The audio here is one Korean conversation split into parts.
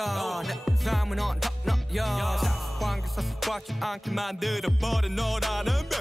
야내 삶은 언덕 너야. 관계 사슬받지 않게 만들어버린 너라는 배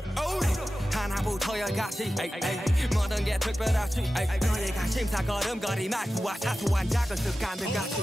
하나부터 열까지. 모든 게 특별하지. 에이, 너의 관심사 걸음걸이 말투와 사소한 작은 습관들 같이.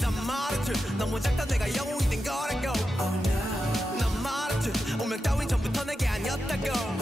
난 말했지. 너무 작다 내가 영웅이 된 거라고. 난 말했지. 운명 따윈 전부터 내게 아니었다고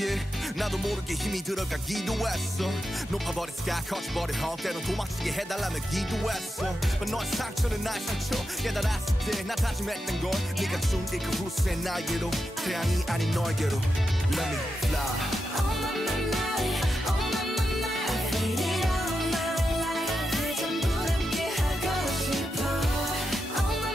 까놓고 말하길 나도 모르게 힘이 들어가 기도 했어. 높아버린 스카 커져버린 헛 때론 도망치게 해달라며 기도했어. But 너의 상처는 나의 상처 깨달았을 때 나 다짐했던 건 네가 준이그 후세 나에게로 태양이 아닌 너에게로. Let me fly